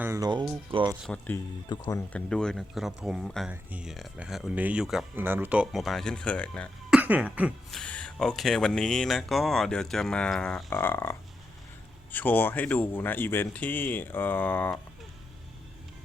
ฮัลโหลก็สวัสดีทุกคนกันด้วยนะครับผมอาเฮียนะฮะ วันนี้อยู่กับนารูโตะโมบายเช่นเคยนะ โอเควันนี้นะก็เดี๋ยวจะมาโชว์ให้ดูนะอีเวนท์ที่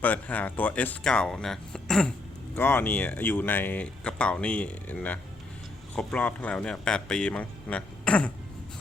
เปิดหาตัว S เก่านะ ก็นี่อยู่ในกระเป๋านี่นะ ครบรอบเท่าไหร่แล้วเนี่ยแปดปีมั้งนะ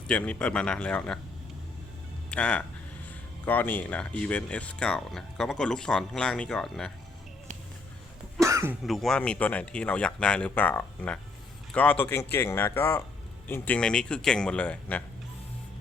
เกมนี้เปิดมานานแล้วนะ อ่า ก็นี่นะ Event S เก่านะ ก็มากดลูกศรข้างล่างนี้ก่อนนะ ดูว่ามีตัวไหนที่เราอยากได้หรือเปล่านะ ก็ตัวเก่งๆนะ ก็จริงๆในนี้คือเก่งหมดเลยนะ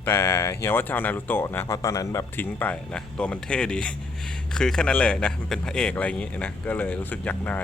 แต่เฮียว่าเจ้านารุโตะนะ เพราะตอนนั้นแบบทิ้งไปนะ ตัวมันเท่ดี คือแค่นั้นเลยนะ มันเป็นพระเอกอะไรอย่างงี้นะ ก็เลยรู้สึกอยากได้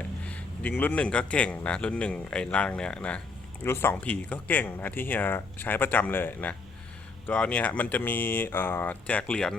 ยิงรุ่นหนึ่งก็เก่งนะ รุ่นหนึ่งไอ้ล่างเนี้ยนะรุ่นสองผีก็เก่งนะที่เฮียใช้ประจำเลยนะก็เนี่ยฮะมันจะมีแจกเหรียญ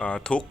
เอ่อทุก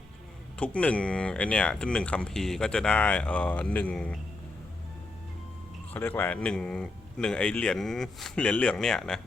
ทุกหนึ่งไอเนี่ยทุกหนึ่งคัมภีร์ก็จะได้เอ่อหนึ่งเขาเรียกอะไรหนึ่งหนึ่งไอเหรียญเหรียญเหลืองเนี่ยนะ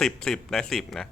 สิบสิบได้สิบนะ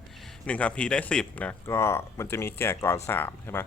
หนึ่งคัมภีร์ได้สิบนะก็มันจะมีแจกก่อนสามใช่ปะ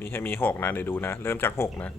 มีให้มีหกนะเดี๋ยวดูนะ เริ่มจากหกนะ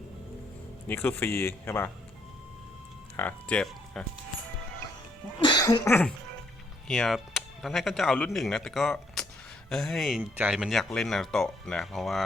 นี่คือฟรีใช่ปะอะเจ็ดนะเฮียตอนแรกก็จะเอารุ่นหนึ่งนะ แต่ก็ เอ้ยใจมันอยากเล่นนารูโตะนะ เพราะว่า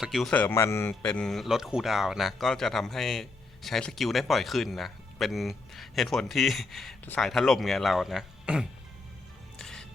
สกิลเสริมมันเป็นลดคูดาวนะ ก็จะทำให้ใช้สกิลได้บ่อยขึ้นนะ เป็นเหตุผลที่สายถล่มไงเรานะ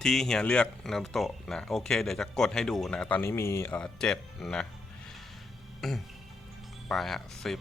ที่เฮียเลือกนารูโตะนะ โอเค เดี๋ยวจะกดให้ดูนะ ตอนนี้มีเจ็ดนะ ไปฮะสิบ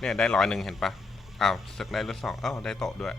เนี่ยได้ร้อยหนึ่งเห็นปะอ้าวสึกได้รุ่นสองอ้าวได้โตะด้วย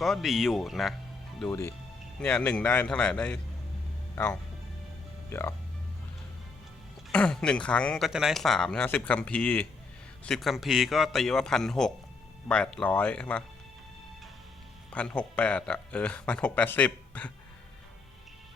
ก็ดีอยู่นะ ดูดิ เนี่ยหนึ่งได้เท่าไหร่ได้ เอาเดี๋ยวหนึ่งครั้งก็จะได้สามนะสิบคัมภีร์สิบคัมภีร์ก็ตีว่าพันหกแปดร้อยใช่ไหมพันหกแปดอะ เออพันหกแปดสิบ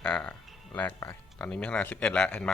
อ่า แลกไป ตอนนี้มีเท่าไหร่สิบเอ็ดแล้ว เห็นไหม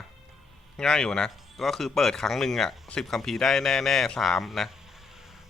ง่ายอยู่นะ ก็คือเปิดครั้งหนึ่งอะสิบคัมภีร์ได้แน่แน่สามนะ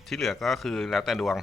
ที่เหลือก็คือแล้วแต่ดวง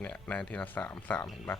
เนี่ยในทีละสามสามเห็นปะ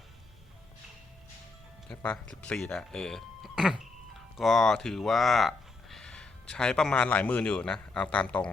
ใช่ปะสิบสี่แล้วเออ ก็ถือว่าใช้ประมาณหลายหมื่นอยู่นะ เอาตามตรง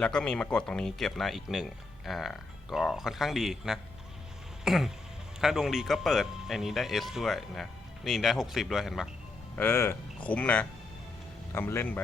แล้วก็มีมากดตรงนี้เก็บนะอีกหนึ่ง อ่า ก็ค่อนข้างดีนะ ถ้าดวงดีก็เปิด อันนี้ได้ S ด้วยนะ นี่ได้หกสิบด้วยเห็นปะเออ คุ้มนะทำเล่นไป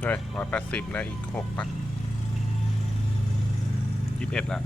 เฮ้ยร้อยแปดสิบนะ อีกหกปะยี่สิบเอ็ดละ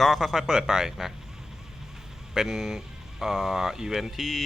ก็ค่อยๆเปิดไปนะ เป็นเอ่ออีเวนท์ที่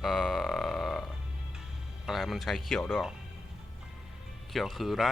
เอ่ออะไรมันใช้เขียวด้วยหรอเขียวคือไร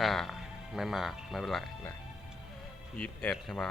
อ่า ไม่มา ไม่เป็นไรนะยี่สิบเอ็ดใช่ไหม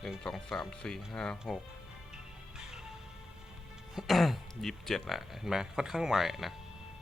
หนึ่งสองสามสี่ห้าหกยี่สิบเจ็ดแหละเห็นไหมค่อนข้างใหม่นะ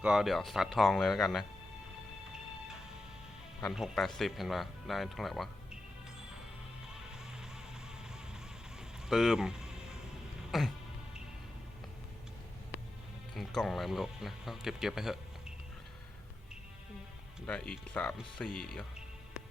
ก็เดี๋ยวซัดทองเลยแล้วกันนะพันหกแปดสิบเห็นไหมได้เท่าไหร่วะตืมกล่องอะไรไม่รู้นะก็เก็บเก็บไปเถอะ ได้อีกสามสี่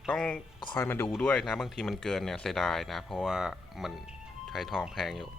ต้องคอยมาดูด้วยนะ บางทีมันเกินเนี่ยเสียดายนะ เพราะว่ามันใช้ทองแพงอยู่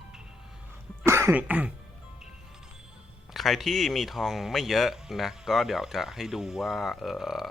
ใครที่มีทองไม่เยอะนะ ก็เดี๋ยวจะให้ดูว่า เออ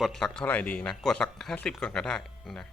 กดสักเท่าไหร่ดีนะ กดสักห้าสิบก่อนก็ได้นะ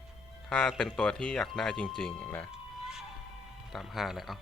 ถ้าเป็นตัวที่อยากได้จริง ๆ นะตามห้าเลยเอา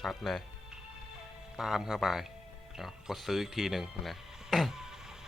ชัดเลย ตามเข้าไปเอากดซื้ออีกทีหนึ่งนะ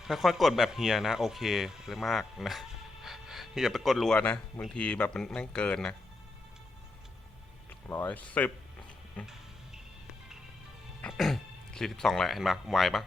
ค่อยๆกดแบบเฮียนะ โอเคเลยมากนะอย่าไปกดรัวนะบางทีแบบมันแม่งเกินนะร้อยสิบ สี่สิบสองแหละเห็นปะไวปะ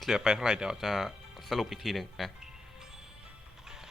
เหลือไปเท่าไหร่เดี๋ยวจะสรุปอีกทีหนึ่งนะ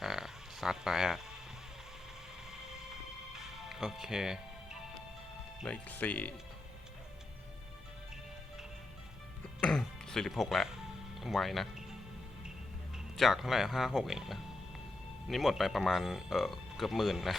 อ่าซัดไปอะ โอเคได้อีกสี่สี่สิบหกแล้วไวนะ จากเท่าไหร่ห้าหกเองนะ นี่หมดไปประมาณ เออเกือบหมื่นนะ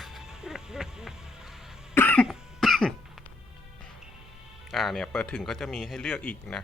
อ่าเนี่ยเปิดถึงก็จะมีให้เลือกอีกนะ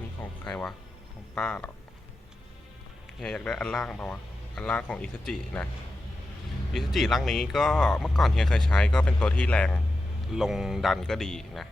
นี่ของใครวะ ของป้าเหรอเฮียอยากได้อันล่างเปล่าวะ อันล่างของอิซจินะอิซจิร่างนี้ก็เมื่อก่อนเฮียเคยใช้ก็เป็นตัวที่แรงลงดันก็ดีนะ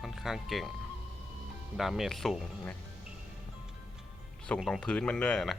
ค่อนข้างเก่ง ดาเมจสูงนะสูงตรงพื้นมันด้วยนะ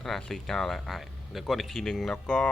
ขนาดสี่เก้าแล้วไอเดี๋ยวกดอีกทีนึงแล้วก็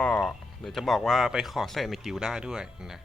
เดี๋ยวจะบอกว่าไปขอใส่ในกิลด์ได้ด้วยนะ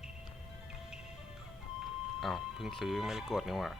อ้าวเพิ่งซื้อไม่ได้กดนี่หว่า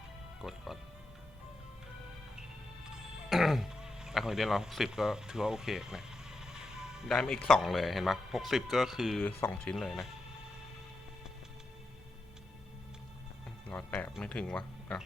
กดก่อนอะหอยเดือนละหกสิบก็ถือว่าโอเคนะได้มาอีกสองเลยเห็นปะหกสิบก็คือสองชิ้นเลยนะร้อยแปดไม่ถึงวะอะ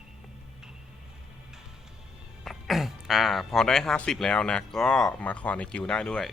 อ่า พอได้ห้าสิบแล้วนะ ก็มาขอในกิวได้ด้วย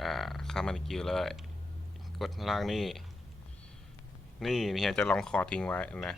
อ่าเข้ามาในกิวเลย กดล่างนี่ นี่เฮียจะลองขอทิ้งไว้นะ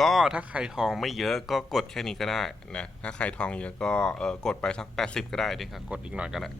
ก็ถ้าใครทองไม่เยอะก็กดแค่นี้ก็ได้นะ ถ้าใครทองเยอะก็เออกดไปสักแปดสิบก็ได้ดิครับ กดอีกหน่อยก็ได้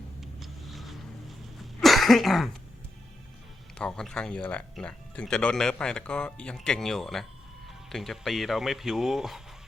ทองค่อนข้างเยอะแหละนะ ถึงจะโดนเนิร์ฟไปแต่ก็ยังเก่งอยู่นะ ถึงจะตีเราไม่ผิว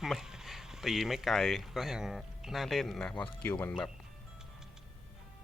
ไม่ตีไม่ไกลก็ยังน่าเล่นนะเพราะสกิลมันแบบ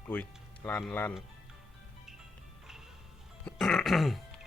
อุ้ยลั่นลั่น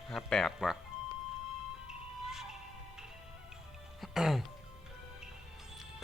ห้าแปดว่ะ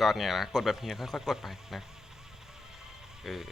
ก่อนเนี่ยนะกดแบบเฮียค่อยๆกดไปนะ เออ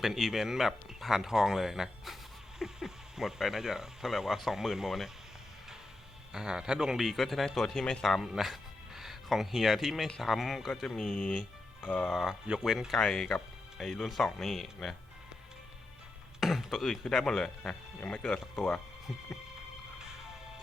เป็นอีเวนต์แบบผ่านทองเลยนะ หมดไปน่าจะเท่าไหร่วะสองหมื่นโมเนี่ย อ่า ถ้าดวงดีก็จะได้ตัวที่ไม่ซ้ำนะ ของเฮียที่ไม่ซ้ำก็จะมี เอ่อ ยกเว้นไกลกับไอ้รุ่นสองนี่นะ ตัวอื่นคือได้หมดเลยนะยังไม่เกิดสักตัว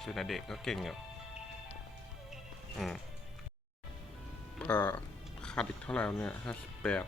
ซูนาเดะก็เก่งอยู่อืมเอ่อขาดอีกเท่าไหร่เนี่ยห้าสิบแปด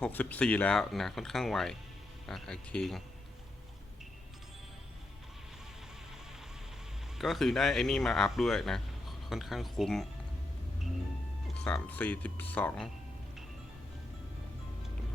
หกสิบสี่แล้วนะค่อนข้างไวนะไอคิงก็คือได้ไอ้นี่มาอัพด้วยนะ ค่อนข้างคุ้มสามสี่สิบสอง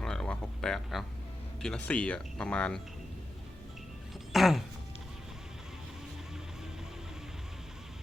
ท่าไหร่ววะหกแปดเอาทีละสี่อะประมาณ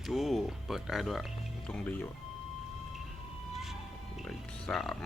อู้เปิดได้ด้วย ตรงดีว่ะเหลืออีกสาม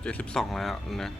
เจ็ดสิบสองแล้วนะ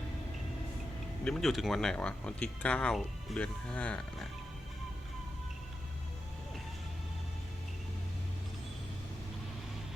นี่มันอยู่ถึงวันไหนวะ วันที่เก้าเดือนห้านะ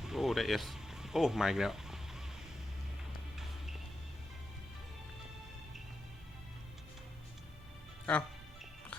โอ้ ได้เอส โอ้ มาอีกแล้ว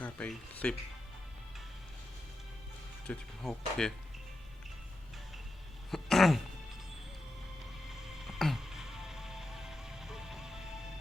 ค่าไปสิบเจ็ดสิบหกโอเค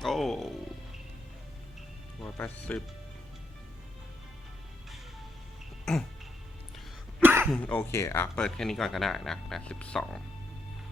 โอ้ร้อยแปดสิบโอเค อะ เปิดแค่นี้ก่อนก็ได้นะแปดสิบสอง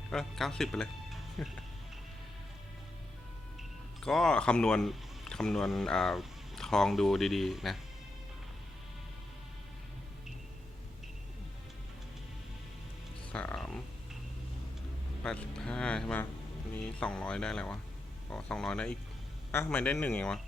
เออเก้าสิบไปเลย ก็คำนวณคำนวณอ่าทองดูดี ๆ นะ แปดสิบห้าใช่ปะนี้สองร้อยได้แล้ววะอ๋อสองร้อยได้อีกอะทำไมได้หนึ่งเองวะ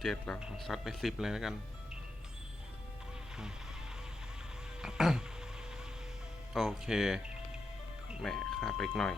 เจ็ดแล้วซัดไปสิบเลยแล้วกันโอเคแหมค่าไปอีกหน่อย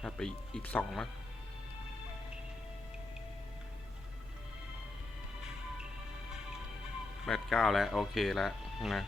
ค่าไปอีกสองมั้ง แปดเก้าแล้ว โอเคแล้วนะ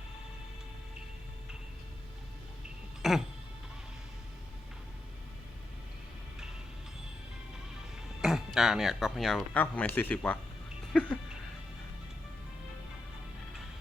อ่าเนี่ย ก็พยายามเอ้าทำไมสี่สิบวะ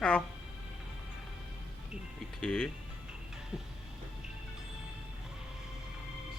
เอ้า อีกที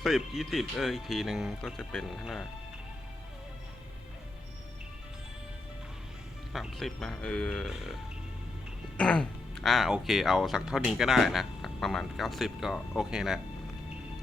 สิบยี่สิบเออ อีกทีหนึ่งก็จะเป็นเท่าไหร่ สิบนะเออ อ่าโอเค เอาสักเท่านี้ก็ได้นะสักประมาณเก้าสิบก็โอเคแล้ว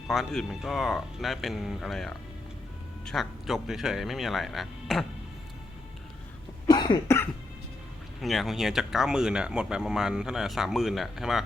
เพราะอันอื่นมันก็ได้เป็นอะไรอะฉากจบเฉยๆไม่มีอะไรนะเนี่ยของเฮียจากเก้าหมื่นน่ะหมดไปประมาณเท่าไหร่สามหมื่นน่ะใช่ปะ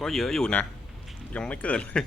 ก็เยอะอยู่นะ ยังไม่เกิดเลย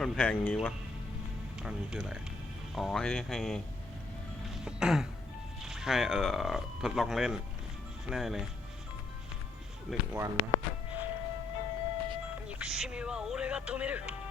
มันแพงงี้วะ อันนี้คืออะไร อ๋อให้ให้ ให้เอ่อทดลองเล่นแน่เลยหนึ่งวันวะ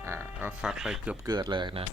อ่าเอาฟัดไปเกือบเกิดเลยนะ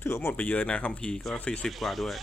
ถือว่าหมดไปเยอะนะคัมพีก็สี่สิบกว่าด้วย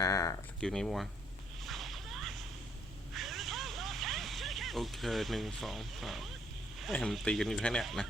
อ่า สกิลนี้มัวโอเคหนึ่งสองสามไม่เห็นตีกันอยู่แค่เนี้ยนะ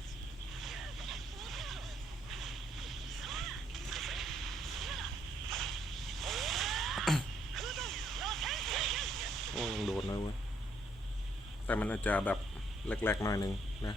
จะแบบแหลกๆหน่อยหนึ่งนะ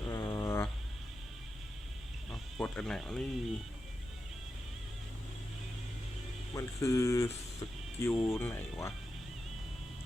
เออกดอันไหนนี่ มันคือสกิลไหนวะ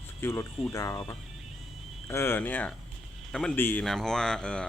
สกิลลดคูลดาวปะเออเนี่ย แล้วมันดีนะ เพราะว่า เออ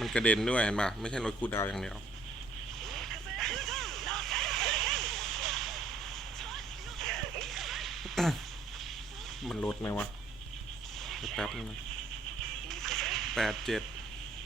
มันกระเด็นด้วยเห็นปะไม่ใช่ลดคูลดาวอย่างเดียวมันลดไหมวะ แป๊บนึงแปดเจ็ด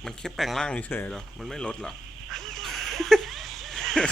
มันแค่แปลงร่างเฉยๆหรอ มันไม่ลดหรอ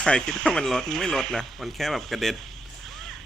ใครคิดว่ามันลดมันไม่ลดนะ มันแค่แบบกระเด็น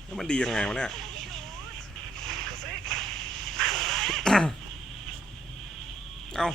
แล้วมันดียังไงวะเนี่ยเอ้า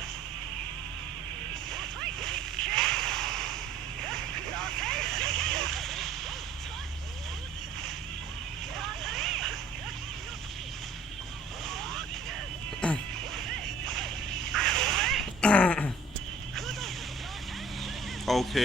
ค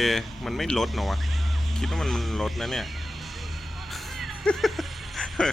มันไม่ลดเนาะคิดว่ามันลดนะเนี่ย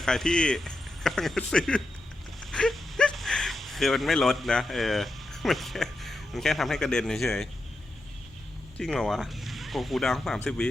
ใครที่กำลังซื้อ คือมันไม่ลดนะ เออ มันแค่ มันแค่ทำให้กระเด็นเฉยจริงเหรอวะ โกคูดังสามสิบวิ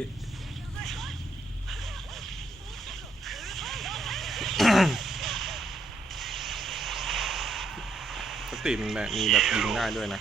สติมันแบบมีแบบยิงได้ด้วยนะ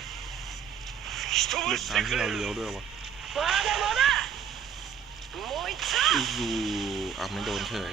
ลึกตามที่เราเลี้ยวด้วยวะ ดูเอะไม่โดนเฉย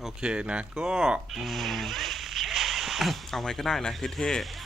โอเคนะ ก็เอาไว้ก็ได้นะ เท่ๆ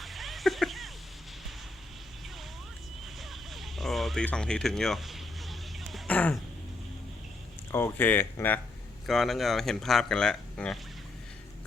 โอ้ตีสองทีถึงอยู่ โอเคนะ ก็นั่นก็เห็นภาพกันแล้วนะ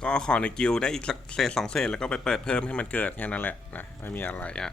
ก็ขอในกิลได้อีกสักเศษสองเศษแล้วก็ไปเปิดเพิ่มให้มันเกิดแค่นั้นแหละนะไม่มีอะไรอะ่ะ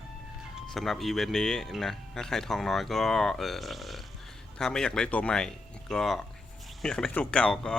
สำหรับอีเวนต์นี้นะ ถ้าใครทองน้อยก็เออถ้าไม่อยากได้ตัวใหม่ ก็อยากได้ตัวเก่าก็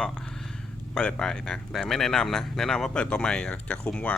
เปิดไปนะ แต่ไม่แนะนำนะ แนะนำว่าเปิดตัวใหม่จะคุ้มกว่า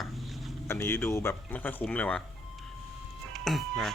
อันนี้ดูแบบไม่ค่อยคุ้มเลยว่ะนะ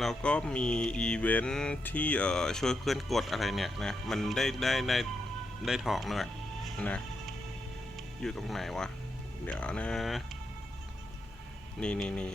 แล้วก็มีอีเวนท์ที่เอ่อช่วยเพื่อนกดอะไรเนี่ยนะ มันได้ได้ได้ได้ทองด้วยนะ อยู่ตรงไหนวะ เดี๋ยวนะ นี่นี่นี่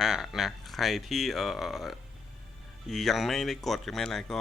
อ่านะ ใครที่เอ่อยังไม่ได้กดยังไม่อะไรก็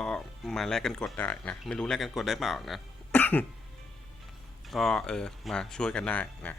มาแลกกันกดได้นะไม่รู้แลกกันกดได้เปล่านะ ก็เออมาช่วยกันได้นะ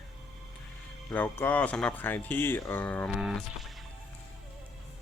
แล้วก็สำหรับใครที่เอ่อ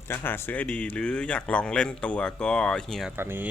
จะหาซื้อไอดีหรืออยากลองเล่นตัวก็เฮียตอนนี้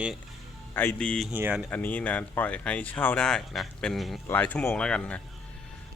ID เฮียอันนี้นะปล่อยให้เช่าได้นะเป็นรายชั่วโมงแล้วกันนะ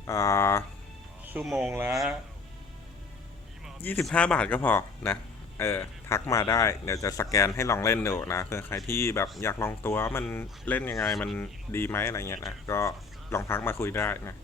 อ่า ชั่วโมงละ25บห้าบาทก็พอนะ เออ ทักมาได้ เดี๋ยวจะสแกนให้ลองเล่นดูนะเผื่อใครที่แบบอยากลองตัวมันเล่นยังไงมันดีไหมอะไรเงี้ยนะ ก็ลองทักมาคุยได้นะ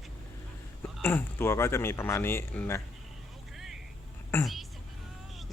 ตัวก็จะมีประมาณนี้นะ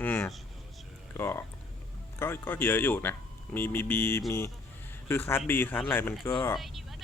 อืม ก็ ก็ ก็เยอะอยู่นะ มี มีบี มี คือคัสบีคัสอะไรมันก็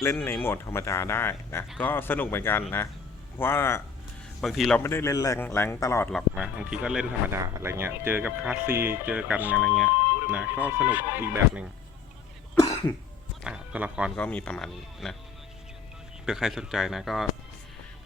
เล่นในโหมดธรรมดาได้นะ ก็สนุกเหมือนกันนะ เพราะว่า บางทีเราไม่ได้เล่นแรงแรงตลอดหรอกนะ บางทีก็เล่นธรรมดาอะไรเงี้ย เจอกับคัสซีเจอกันอะไรเงี้ยนะก็สนุกอีกแบบหนึ่งอะตัวละครก็มีประมาณนี้นะเผื่อใครสนใจนะก็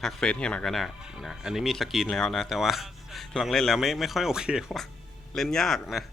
ทักเฟซให้มาก็ได้นะอันนี้มีสกรีนแล้วนะ แต่ว่าลองเล่นแล้วไม่ไม่ค่อยโอเคว่ะเล่นยากนะ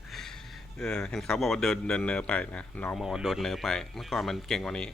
เออเห็นเขาบอกว่าเดินเดินเนอไปนะน้องบอกว่าโดนเนอไป เมื่อก่อนมันเก่งกว่านี้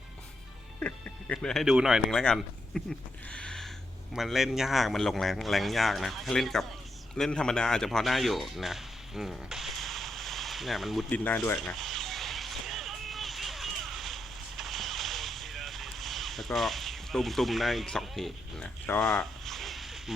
เดี๋ยวให้ดูหน่อยหนึ่งแล้วกัน มันเล่นยากมันลงแรงแรงยากนะถ้าเล่นกับเล่นธรรมดาอาจจะพอได้อยู่นะอืมเนี่ยมันมุดดินได้ด้วยนะ แล้วก็ตุ้มตุ้มได้อีกสองทีนะแต่ว่า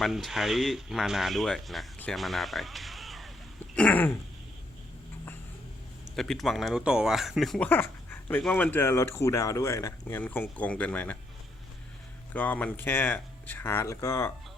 มันใช้มานาด้วยนะเสียมานาไป แต่ผิดหวังนารุโตะว่ะนึกว่านึกว่ามันจะลดคูดาวด้วยนะงั้นคงโกงเกินไปนะ ก็มันแค่ ชาร์จ แล้วก็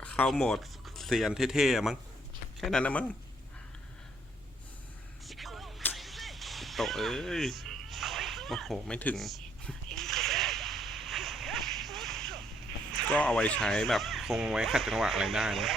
เข้าโหมดเซียนเท่ๆมั้งแค่นั้นนะมั้งโตเอ้ย โอ้โห ไม่ถึง ก็เอาไว้ใช้แบบคงไว้ขัดจังหวะอะไรได้นะ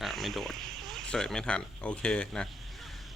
อะ ไม่โดด เสยไม่ทัน โอเคนะ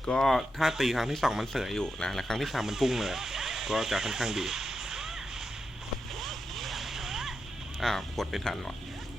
ก็ถ้าตีครั้งที่สองมันเสยอยู่นะ และครั้งที่สามมันพุ่งเลย ก็จะค่อนข้างดี อ้าวกดไม่ทันวะ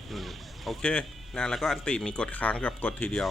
อืมโอเคนะแล้วก็อันติมีกดค้างกับกดทีเดียว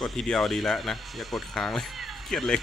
กดทีเดียวดีแล้วนะ อย่ากดค้างเลยเครียดเลย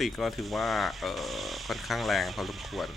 ติก็ถือว่า เออค่อนข้างแรงพอสมควร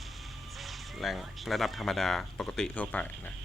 แรงระดับธรรมดาปกติทั่วไปนะ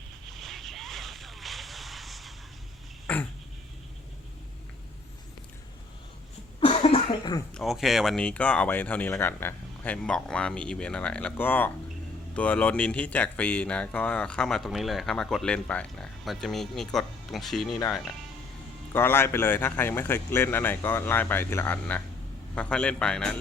โอเค วันนี้ก็เอาไว้เท่านี้แล้วกันนะ ให้บอกว่ามีอีเวนต์อะไร แล้วก็ตัวโลนินที่แจกฟรีนะ ก็เข้ามาตรงนี้เลยเข้ามากดเล่นไปนะ มันจะมีนี่กดตรงชี้นี่ได้นะ ก็ไล่ไปเลย ถ้าใครยังไม่เคยเล่นอันไหนก็ไล่ไปทีละอันนะค่อยๆเล่นไปนะ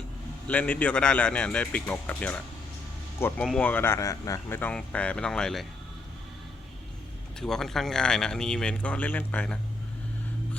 เล่นนิดเดียวก็ได้แล้วเนี่ย ได้ปีกนกแบบเดียวละกดมั่วๆก็ได้นะนะ ไม่ต้องแปลไม่ต้องอะไรเลย ถือว่าค่อนข้างง่ายนะ อันนี้อีเวนต์ก็เล่นๆไปนะ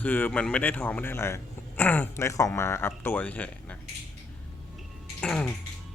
คือมันไม่ได้ทองไม่ได้อะไร ได้ของมาอัพตัวเฉยๆนะ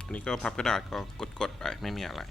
อันนี้ก็พับกระดาษก็กดๆไปไม่มีอะไร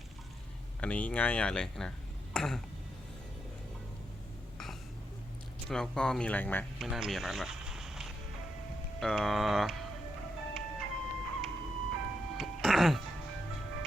อันนี้ง่ายใหญ่เลยนะ แล้วก็มีแรงไหมไม่น่ามีอะไรละเออ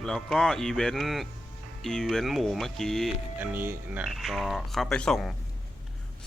แล้วก็อีเวนต์อีเวนต์หมูเมื่อกี้อันนี้นะก็เข้าไปส่ง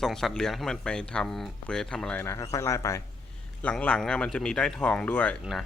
ส่งสัตว์เลี้ยงให้มันไปทำเควสทำอะไรนะ ค่อยๆไล่ไป หลังๆอะมันจะมีได้ทองด้วยนะ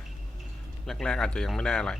แรก ๆ อาจจะยังไม่ได้อะไร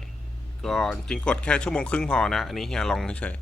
ก็จริงกดแค่ชั่วโมงครึ่งพอนะ อันนี้เฮียลองเฉย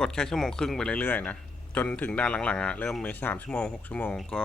กดแค่ชั่วโมงครึ่งไปเรื่อยๆนะจนถึงด้านหลังๆอะเริ่มม่สามชั่วโมงหกชั่วโมงก็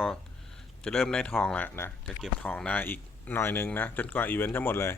จะเริ่มได้ทองแล้วนะจะเก็บทองได้อีกหน่อยนึงนะจนกว่าอีเวนต์จะหมดเลย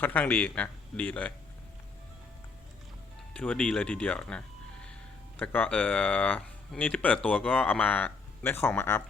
ค่อนข้างดีนะดีเลย ถือว่าดีเลยทีเดียวนะ แต่ก็เออนี่ที่เปิดตัวก็เอามาได้ของมาอัพ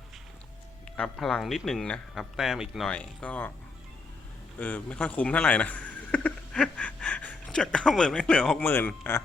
อัพพลังนิดหนึ่งนะ อัพแต้มอีกหน่อยก็ เออ ไม่ค่อยคุ้มเท่าไหร่นะ จากเก้าหมื่นไม่เหลือหกหมื่นอะ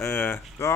เออ ก็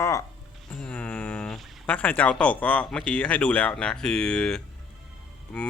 ถ้าใครจะเอาตกก็เมื่อกี้ให้ดูแล้วนะ คือ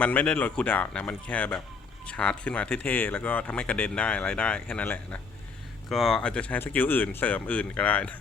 มันไม่ได้ลดคูดาวนะ มันแค่แบบชาร์จขึ้นมาเท่ๆ แล้วก็ทำให้กระเด็นได้อะไรได้แค่นั้นแหละนะ ก็อาจจะใช้สกิลอื่นเสริมอื่นก็ได้นะ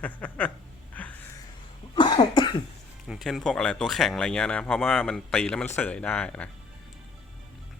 เช่นพวกอะไรตัวแข็งอะไรเงี้ยนะ เพราะว่ามันตีแล้วมันเสยได้นะ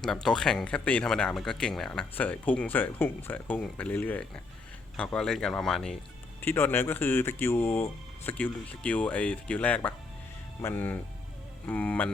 แบบตัวแข่งแค่ตีธรรมดามันก็เก่งแล้วนะ เสยพุ่งเสยพุ่งเสยพุ่งไปเรื่อยๆนะเขาก็เล่นกันประมาณนี้ ที่โดนเนิร์ฟก็คือสกิลสกิลสกิลไอสกิลแรกปะมันมัน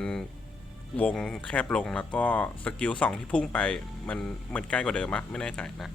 วงแคบลงแล้วก็สกิลสองที่พุ่งไป มันเหมือนใกล้กว่าเดิมมะไม่แน่ใจนะ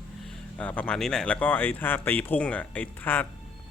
ประมาณนี้แหละ แล้วก็ไอ้ท่าตีพุ่งอะไอ้ท่า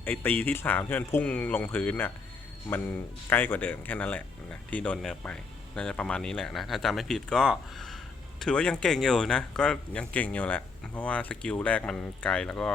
ไอ้ตีที่สามที่มันพุ่งลงพื้นอะ มันใกล้กว่าเดิมแค่นั้นแหละนะที่โดนเนิร์ฟไปน่าจะประมาณนี้แหละนะ ถ้าจำไม่ผิดก็ถือว่ายังเก่งอยู่นะ ก็ยังเก่งอยู่แหละ เพราะว่าสกิลแรกมันไกลแล้วก็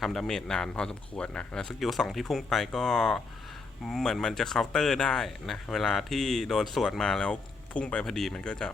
ทำดาเมจนานพอสมควรนะ แล้วสกิลสองที่พุ่งไปก็เหมือนมันจะเคาน์เตอร์ได้นะ เวลาที่โดนสวนมาแล้วพุ่งไปพอดีมันก็จะ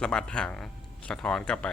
สะบัดหางสะท้อนกลับไป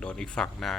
โดนอีกฝั่งได้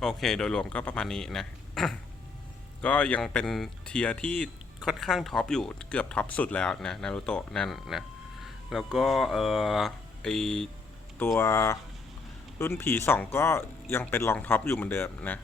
โอเค โดยรวมก็ประมาณนี้นะ ก็ยังเป็นเทียร์ที่ค่อนข้างท็อปอยู่เกือบท็อปสุดแล้วนะนารูโตะนั่นนะแล้วก็เออไอตัวรุ่นผีสองก็ยังเป็นรองท็อปอยู่เหมือนเดิมนะ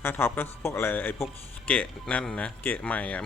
ถ้าท็อปก็พวกอะไรไอพวกเกะนั่นนะเกะใหม่อะ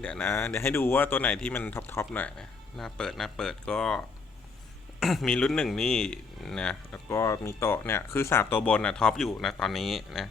เดี๋ยวนะ เดี๋ยวให้ดูว่าตัวไหนที่มันท็อปท็อปหน่อยนะหน้าเปิดหน้าเปิดก็ มีรุ่นหนึ่งนี่นะแล้วก็มีโตะเนี่ยคือสามตัวบนนะท็อปอยู่นะตอนนี้นะ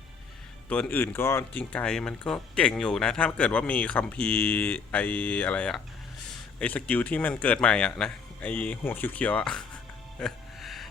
ตัวอื่นก็จริงไกลมันก็เก่งอยู่นะ ถ้าเกิดว่ามีคัมภีไออะไรอะไอสกิลที่มันเกิดใหม่อะนะไอหัวเขียวๆอะ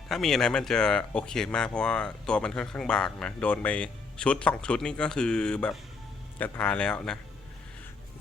ถ้ามีอันนั้นมันจะโอเคมากเพราะว่าตัวมันค่อนข้างบางนะ โดนไปชุดสองชุดนี่ก็คือแบบจะตายแล้วนะ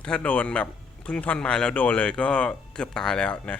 ถ้าโดนแบบพึ่งท่อนไม้แล้วโดนเลยก็เกือบตายแล้วนะ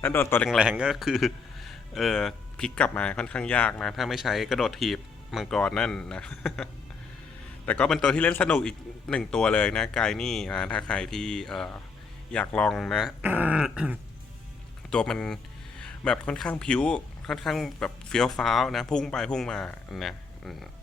ถ้าโดนตัวแรงๆก็คือ เออพลิกกลับมาค่อนข้างยากนะ ถ้าไม่ใช้กระโดดถีบมังกรนั่นนะ แต่ก็เป็นตัวที่เล่นสนุกอีกหนึ่งตัวเลยนะกายนี่นะถ้าใครที่เอออยากลองนะ ตัวมันแบบค่อนข้างผิวค่อนข้างแบบเฟี้ยวฟ้าวนะ พุ่งไปพุ่งมานะ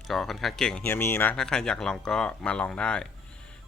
ก็ค่อนข้างเก่งเฮียมีนะ ถ้าใครอยากลองก็มาลองได้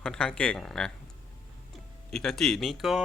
ค่อนข้างเก่งนะอิตาจินี่ก็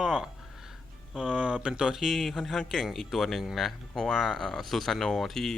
เออเป็นตัวที่ค่อนข้างเก่งอีกตัวหนึ่งนะ เพราะว่าซูซานโนที่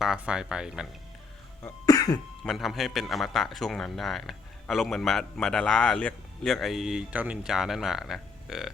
ปาไฟไปมัน มันทำให้เป็นอมตะช่วงนั้นได้นะอารมณ์เหมือนมามาดาร่าเรียกเรียกไอ้เจ้านินจานั่นมานะเออ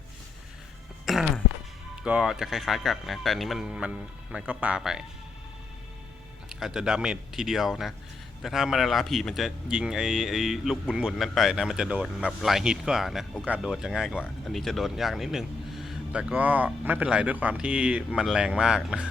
ก็จะคล้ายๆกันนะ แต่อันนี้มันมันมันก็ปาไป อาจจะดาเมจทีเดียวนะ แต่ถ้ามาดาราผีมันจะยิงไอ้ไอ้ลูกหมุนๆนั่นไปนะ มันจะโดนแบบหลายฮิตกว่านะ โอกาสโดนจะง่ายกว่า อันนี้จะโดนยากนิดนึง แต่ก็ไม่เป็นไรด้วยความที่มันแรงมากนะ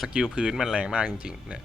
สกิลพื้นมันแรงมากจริงๆ เนี่ย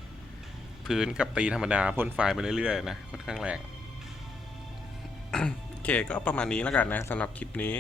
พื้นกับตีธรรมดาพ่นไฟไปเรื่อยๆนะค่อนข้างแรงโอเคก็ประมาณนี้แล้วกันนะสำหรับคลิปนี้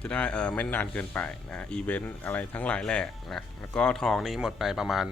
จะได้เออไม่นานเกินไปนะอีเวนต์อะไรทั้งหลายแหละนะแล้วก็ทองนี่หมดไปประมาณ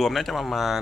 รวมๆน่าจะประมาณ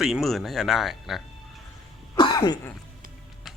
สี่หมื่นน่าจะได้นะ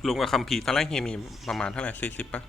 รวมกับคัมภีร์ตอนแรกเฮมีประมาณเท่าไหร่สี่สิบปะ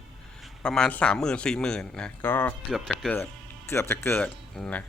ประมาณสามหมื่นสี่หมื่นนะก็เกือบจะเกิด เกือบจะเกิดนะ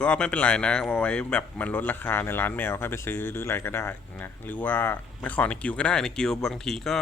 ก็ไม่เป็นไรนะเอาไว้แบบมันลดราคาในร้านแมวค่อยไปซื้อหรืออะไรก็ได้นะหรือว่าไปขอในกิวก็ได้ในกิวบางทีก็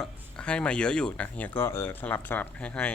ให้มาเยอะอยู่นะเฮียก็เออสลับสลับให้ให้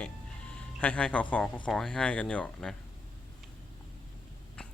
ให้ให้ขาขอขาขอให้ให้กันอยู่นะ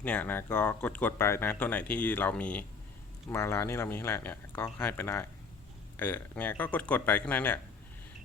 เนี่ยนะก็กดกดไปนะ ตัวไหนที่เรามีมาร้านนี่เรามีเท่าไหร่เนี่ยก็ให้ไปได้ เออเนี่ยก็กดกดไปแค่นั้นเนี่ย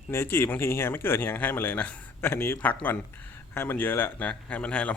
เนจิบางทีเฮียไม่เกิดเฮียให้มาเลยนะแต่นนี้พักก่อนให้มันเยอะแล้วนะให้มันให้เรา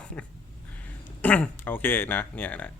โอเคนะ เนี่ยนะ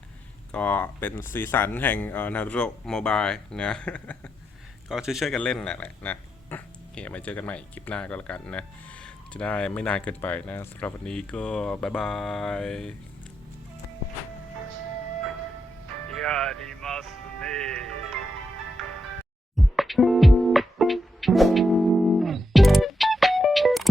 ก็เป็นสีสันแห่งนารุโตโมบายนะ ก็ช่วยๆกันเล่นแหละนะโอเคมาเจอกันใหม่คลิปหน้าก็แล้วกันนะ จะได้ไม่นานเกินไปนะสำหรับวันนี้ก็บายบายやりますね。